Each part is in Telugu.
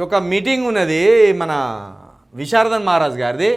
ఒక మీటింగ్ ఉన్నది మన విశారదన్ మహారాజ్ గారిది.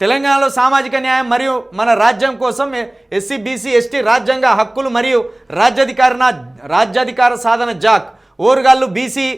తెలంగాణలో సామాజిక న్యాయం మరియు మన రాజ్యం కోసం ఎస్సీ బీసీ ఎస్టీ రాజ్యాంగ హక్కులు మరియు రాజ్యాధికారణ రాజ్యాధికార సాధన JAC Orugallu BC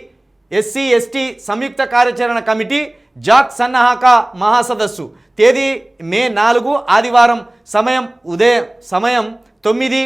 SC ST సంయుక్త కార్యాచరణ కమిటీ జాక్ సన్నాహక మహాసదస్సు. తేదీ మే నాలుగు ఆదివారం సమయం ఉదయం సమయం తొమ్మిది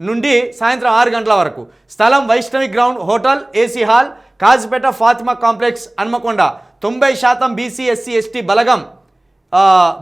నుండి సాయంత్రం ఆరు గంటల వరకు. స్థలం Vaishnavi ground hotel AC hall Kazipet Fatima complex Hanamkonda. తొంభై శాతం బీసీ ఎస్సీ ఎస్టీ బలగం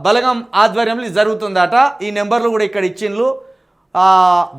బలగం ఆధ్వర్యంలో జరుగుతుందట. ఈ నెంబర్లు కూడా ఇక్కడ ఇచ్చిండ్లు.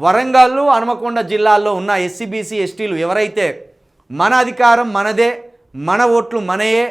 వరంగల్లు హనుమకొండ జిల్లాల్లో ఉన్న ఎస్సీ బీసీ ఎస్టీలు ఎవరైతే మన అధికారం మనదే మన ఓట్లు మనయే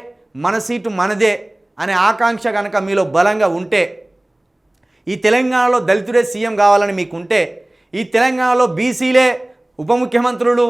మన సీటు మనదే అనే ఆకాంక్ష కనుక మీలో బలంగా ఉంటే ఈ తెలంగాణలో దళితుడే సీఎం కావాలని మీకుంటే ఈ తెలంగాణలో బీసీలే ఉప ముఖ్యమంత్రులు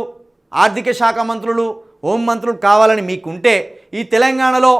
ఆర్థిక శాఖ మంత్రులు హోం మంత్రులు కావాలని మీకుంటే ఈ తెలంగాణలో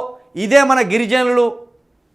ఇదే మన గిరిజనులు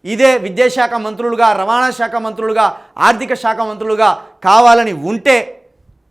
ఇదే విద్యాశాఖ మంత్రులుగా రవాణా శాఖ మంత్రులుగా ఆర్థిక శాఖ మంత్రులుగా కావాలని ఉంటే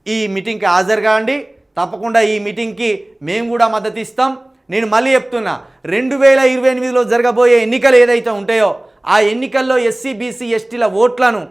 ఈ మీటింగ్కి హాజరు కాండి తప్పకుండా ఈ మీటింగ్కి మేము కూడా మద్దతు ఇస్తాం నేను మళ్ళీ చెప్తున్నా రెండు వేల ఇరవై ఎనిమిదిలో జరగబోయే ఎన్నికలు ఏదైతే ఉంటాయో ఆ ఎన్నికల్లో ఎస్సీ బీసీ ఎస్టీల ఓట్లను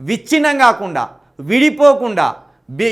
విచ్ఛిన్నం కాకుండా విడిపోకుండా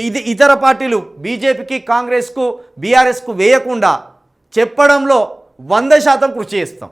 ఇది ఇతర పార్టీలు బీజేపీకి కాంగ్రెస్కు బీఆర్ఎస్కు వేయకుండా చెప్పడంలో వంద శాతం కృషి చేస్తాం.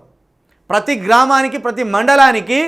ప్రతి గ్రామానికి ప్రతి మండలానికి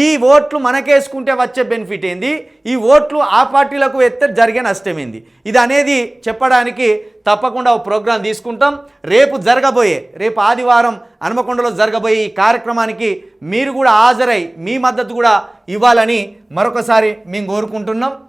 ఈ ఓట్లు మనకేసుకుంటే వచ్చే బెనిఫిట్ ఏంది? ఈ ఓట్లు ఆ పార్టీలకు ఎత్తే జరిగే నష్టం ఏంది? ఇది అనేది చెప్పడానికి తప్పకుండా ఒక ప్రోగ్రాం తీసుకుంటాం. రేపు జరగబోయే రేపు ఆదివారం హనుమకొండలో జరగబోయే ఈ కార్యక్రమానికి మీరు కూడా హాజరై మీ మద్దతు కూడా ఇవ్వాలని మరొకసారి మేము కోరుకుంటున్నాం.